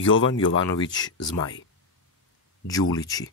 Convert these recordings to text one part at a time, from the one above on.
Jovan Jovanović Zmaj. Đulići.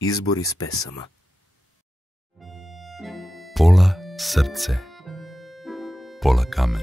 Izbori s pesama. Pola srce, pola kamen,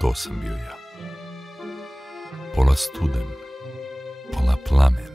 to sam bio ja. Pola studen, pola plamen,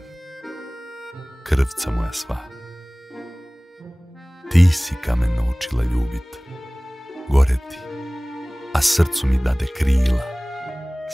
krvca moja sva. Ti si kamen naučila ljubit, goreti, a srcu mi dade krila.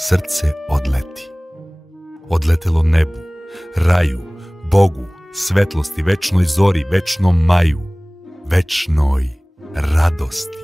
Srce odleti, odletelo nebu, raju, Bogu, svetlosti, večnoj zori, večnom maju, večnoj radosti.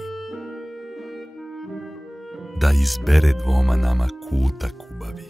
Da izbere dvoma nama kuta kubavi,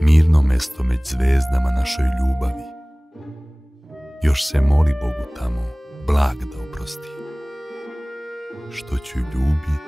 mirno mesto među zvezdama našoj ljubavi. Još se moli Bogu tamo, blag da oprosti, što ću ljubit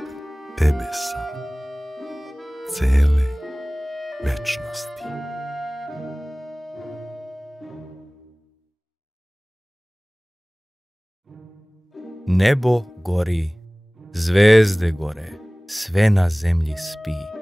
tebe sam, cele večnosti. Nebo gori, zvezde gore, sve na zemlji spi.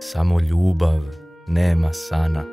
Samo ljubav nema sana,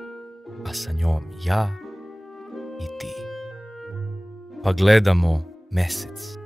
a sa njom ja i ti. Pa gledamo mesec,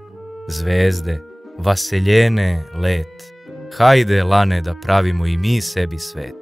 zvezde, vaseljene let. Hajde, lane, da pravimo i mi sebi svet.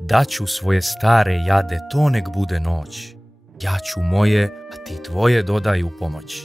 Daću svoje stare jade, to nek bude noć. Ja ću moje, a ti tvoje dodaj u pomoć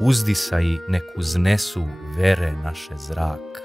uzdisaji nek uznesu vere naše zrak.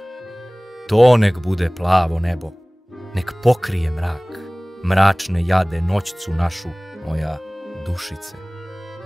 To nek bude plavo nebo, nek pokrije mrak, mračne jade noćcu našu, moja dušice.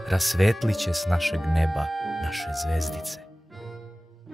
Rasvetlit će s našeg neba naše zvezdice.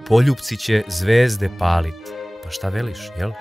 Poljupci će zvezde palit, pa šta veliš, jel?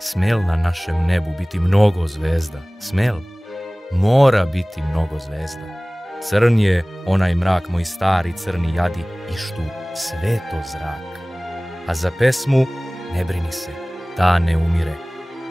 Smel na našem nebu biti mnogo zvezda, smel. Mora biti mnogo zvezda. Crn je onaj mrak moj stari crni jadi ištu sveto zrak. A za pesmu ne brini se, ta ne umire.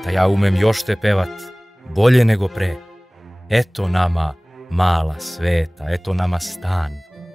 Ta ja umem još te pevat, bolje nego pre. Eto nama mala sveta, eto nama stan.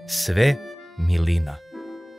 Sve milina,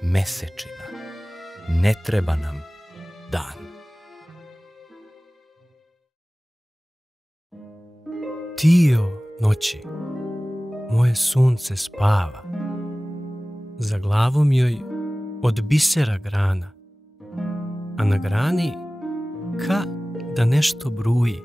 mesečina. Ne treba nam dan. Tio noći moje sunce spava. Za glavom joj od bisera grana, a na grani ka da nešto bruji.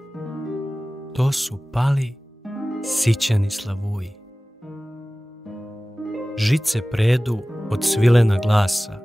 To su pali sićani slavuji. Žice predu od svilena glasa,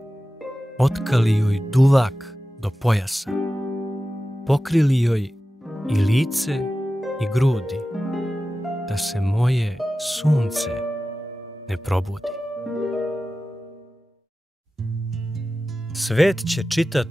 otkali joj duvak do pojasa, pokrili joj i lice i grudi, da se moje sunce ne probudi. Svet će čitat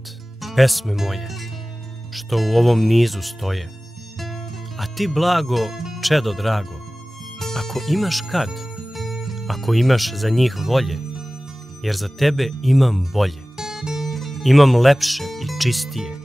pesme moje, što u ovom nizu stoje. A ti blago, čedo drago, ako imaš kad, ako imaš za njih volje, jer za tebe imam bolje. Imam lepše čistije,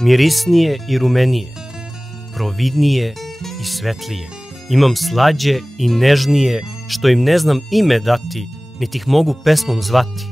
mirisnije i rumenije, providnije i svetlije Imam slađe i nežnije, što im ne znam ime dati, niti ih mogu pesmom zvati.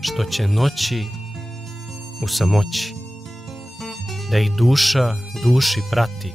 Što će noći u samoći, da ih duša duši prati,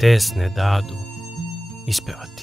tesne dadu ispevati.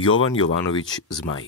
Jovan Jovanović Zmaj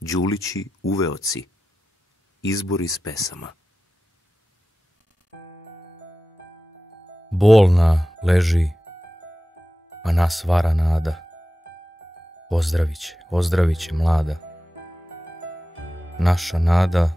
Đulići uveoci Izbor iz pesama Bolna leži, a nas vara nada. Ozdravit će, ozdravit će mlada. Naša nada,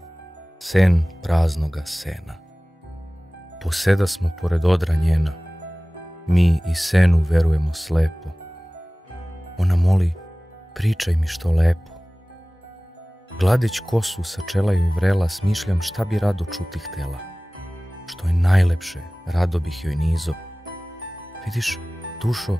sen praznoga sena. Poseda smo pored odra njena, mi i senu verujemo slepo. Ona moli, pričaj mi što lepo. Gladić kosu sa čela joj vrela, smišljam šta bi rado čuti htela. Što je najlepše, rado bih joj nizo. Vidiš, dušo,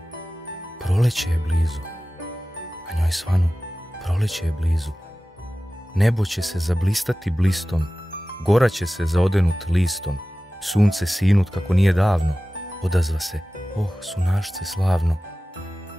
proleće je blizu. A njoj svanu, proleće je blizu. Nebo će se zablistati blistom, gora će se zaodenut listom, sunce sinut kako nije davno, odazva se, oh, sunašce slavno,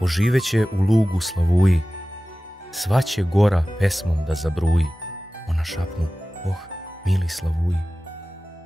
oživeće u lugu slavuji, sva će gora pesmom da zabruji. Ona šapnu, oh, mili slavuji.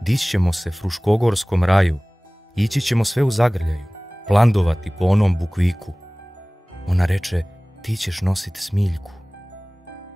Dićemo se fruškogorskom raju, ići ćemo sve u zagrljaju, plandovati po onom bukviku. Ona reče, ti ćeš nositi smiljku.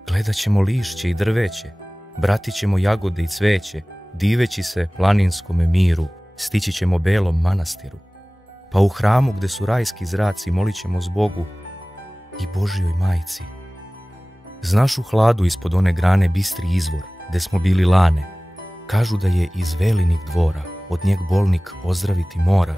Gledat ćemo lišće i drveće, bratit ćemo jagode i cveće, diveći se planinskome miru, stići ćemo belom manastiru. Pa u hramu gde su rajski zraci molit ćemo zbogu i Božjoj majci. Znaš u hladu ispod one grane bistri izvor, gde smo bili lane. Kažu da je iz velinih dvora, od njeg bolnik ozdraviti mora.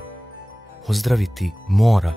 Ozdraviti mora.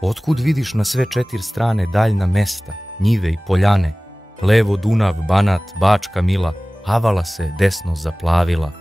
Otkud vidiš na sve četiri strane daljna mesta, njive i poljane, levo Dunav, Banat, Bačka Mila, Avala se desno zaplavila,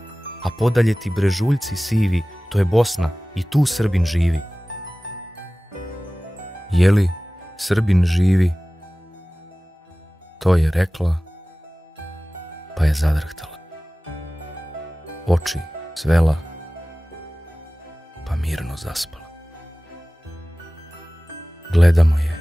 a podalje ti brežuljci sivi, to je Bosna i tu Srbin živi. Jeli Srbin živi, to je rekla, pa je zadrhtala. Oči svela, pa mirno zaspala. Gledamo je,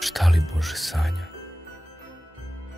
šta li Bože sanja,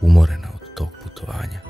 umorena od tog putovanja.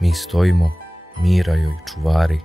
Mi stojimo, mira joj čuvari,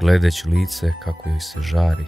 gledeći lice kako joj se žari,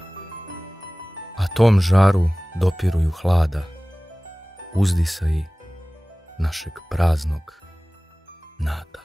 a tom žaru dopiruju hlada, uzdisa i našeg praznog nada.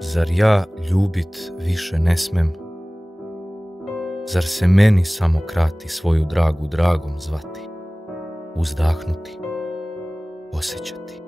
Zar ja ljubit više ne smem? Zar se meni samo krati svoju dragu dragom zvati? Uzdahnuti, osjećati.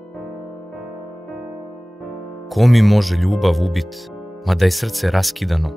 Ko mi može ljubav ubit, mada je srce raskidano?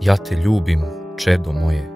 Ja te ljubim, čedo moje,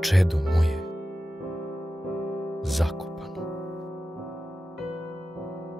čedo moje, zakopano.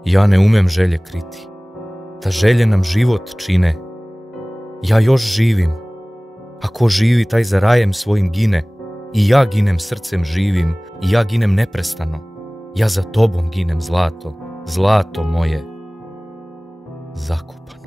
Ja ne umem želje kriti, ta želje nam život čine. Ja još živim, a ko živi taj za rajem svojim gine, i ja ginem srcem živim, i ja ginem neprestano. Ja za tobom ginem zlato, zlato moje, zakopano.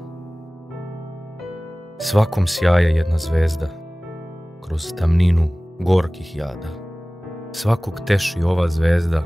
Svakom sjaja jedna zvezda, kroz tamninu gorkih jada. Svakog teši ova zvezda,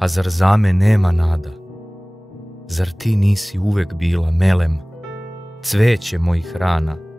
a zar zame nema nada? Zar ti nisi uvek bila melem, cveće mojih rana?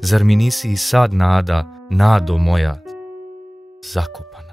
Zar mi nisi i sad nada, nado moja, zakopana?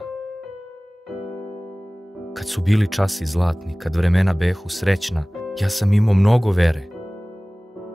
Kad su bili časi zlatni, kad vremena behu srećna, ja sam imao mnogo vere.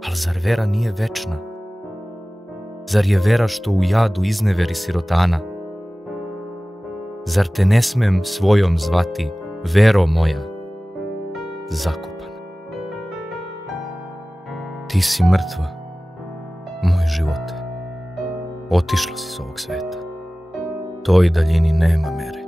Ali zar vera nije večna? Zar je vera što u jadu izneveri sirotana? Zar te ne smem svojom zvati, vero moja, zakopana? Ti si mrtva, moj živote. Otišla si s ovog sveta. Toj daljini nema mere.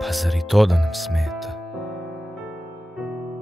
Pa zar i to da nam smeta?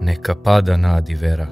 Neka pada nadi vera.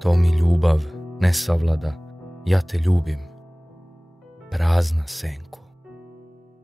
To mi ljubav ne savlada. Ja te ljubim. Prazna senko.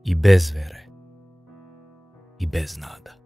I bez vere. I bez nada.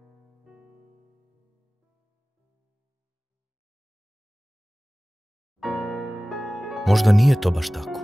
Možda nije to baš tako.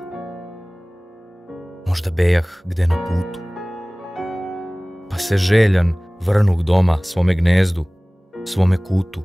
Možda bejah gde na putu. Pa se željan vrnuk doma svome gnezdu, svome kutu.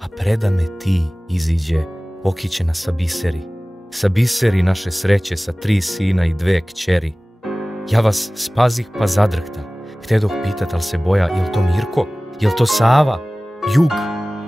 A preda me ti iziđe okićena sa biseri. Sa biseri naše sreće sa tri sina i dve kćeri. Ja vas spazih pa zadrhta. Htedoh pitat, al se boja, jel to Mirko? Jel to Sava? Jug?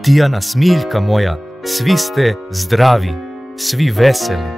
Tijana, Smiljka moja? Svi ste zdravi, svi veseli,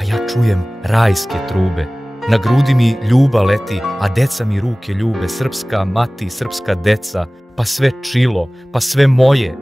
a ja čujem rajske trube. Na grudi mi ljuba leti, a deca mi ruke ljube, srpska mati, srpska deca, pa sve čilo, pa sve moje.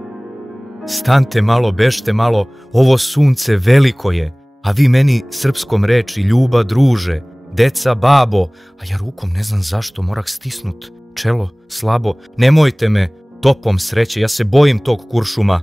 Stante malo, bešte malo, ovo sunce veliko je, a vi meni srpskom reči ljuba druže, deca babo, a ja rukom ne znam zašto morah stisnut čelo slabo, nemojte me topom sreće, ja se bojim tog kuršuma.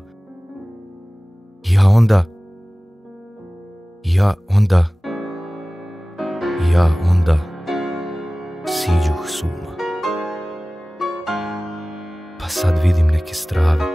Ja onda ja onda, ja onda siđuh suma. Pa sad vidim rijeke strave.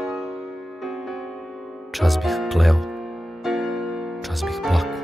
Čas bih pleo, čas bih plako.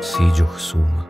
Siđoh suma.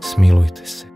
Smilujte se.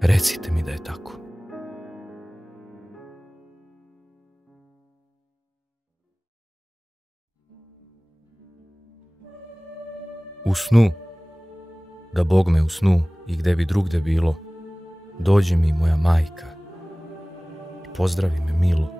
Recite mi da je tako. U snu, da Bog me u snu i gde bi drugde bilo, dođe mi moja majka i pozdravi me milo.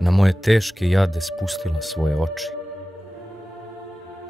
Na moje teške jade spustila svoje oči.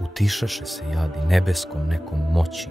Utišaše se jadi nebeskom nekom moći.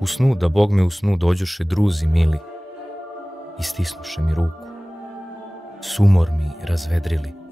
U snu, da Bog me u snu dođoše druzi mili i stisnuše mi ruku. Sumor mi razvedrili.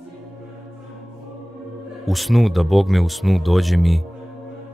U snu, da Bog me u snu dođe mi,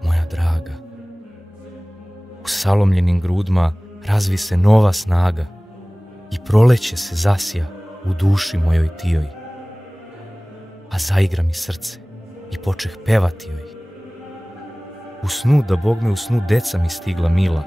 moja draga. U salomljenim grudma razvi se nova snaga i proleće se zasja u duši mojoj tijoj. A zaigra mi srce i počeh pevati joj. U snu, da Bog me u snu deca mi stigla mila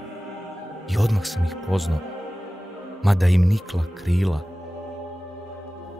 i odmah sam ih poznao, mada im nikla krila.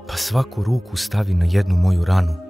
Pa svaku ruku stavi na jednu moju ranu,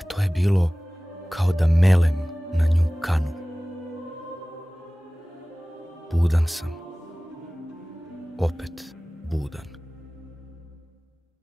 a to je bilo kao da melem na nju kanu. Budan sam, opet budan.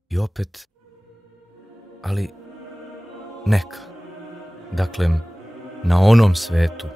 I opet, ali neka. Dakle, na onom svetu,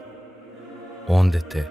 onde te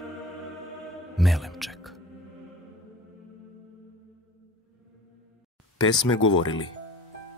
melem čeka. Pesme govorili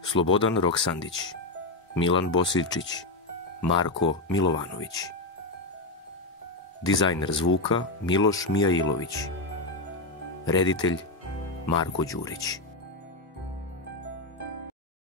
Slobodan Roksandić, Milan Bosiljčić, Marko Milovanović. Dizajner zvuka Miloš Mijailović. Reditelj Marko Đurić.